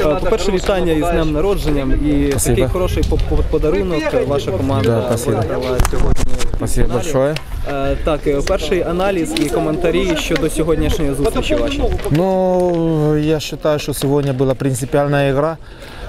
Е, По-перше, вітання із днем народженням і Спасибо. такий хороший по- по- подарунок ваша команда Да, спасибо. виграла сьогодні. Спасибо в фіналі. большое. Е, Так, е, перший аналіз і коментарі щодо сьогоднішньої зустрічі ваші. Ну, я считаю, что сегодня была принципиальная игра.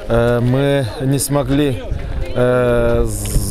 Э, Мы не смогли э,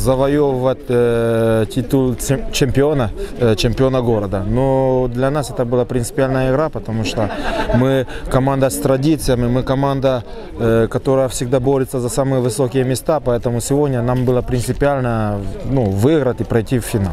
завоевывать э, титул чем- чемпиона, э, чемпиона города. Но для нас это была принципиальная игра, потому что мы команда с традициями, мы команда, э, которая всегда борется за самые высокие места, поэтому сегодня нам было принципиально ну, выиграть и пройти в финал.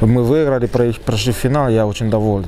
Мы выиграли, про- прошли в финал, я очень доволен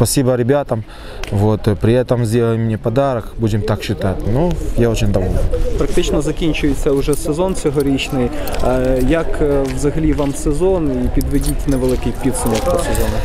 Спасибо ребятам. Вот, э, при этом сделали мне подарок, будем так считать. Ну, я очень доволен. Практично закінчується вже сезон цьогорічний. Е, Як е, взагалі вам сезон і підведіть невеликий підсумок по сезону?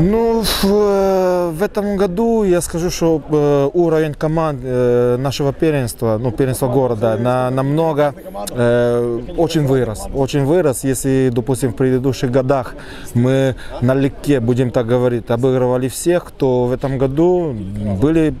Ну, в, э, в этом году я скажу, что э, уровень команд э, нашего первенства, ну, первенства города, на, намного э, очень вырос. Очень вырос. Если, допустим, в предыдущих годах мы налегке, будем так говорить, обыгрывали всех, то в этом году были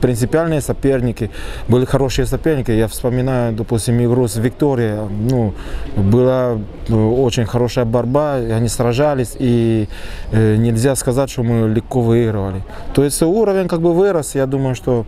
принципиальные соперники, были хорошие соперники. Я вспоминаю, допустим, игру с Викторией. Ну, была э, очень хорошая борьба, они сражались, и э, нельзя сказать, что мы легко выигрывали. То есть уровень как бы вырос, я думаю, что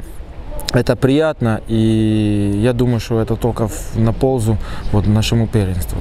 это приятно, и я думаю, что это только на пользу вот, нашему первенству.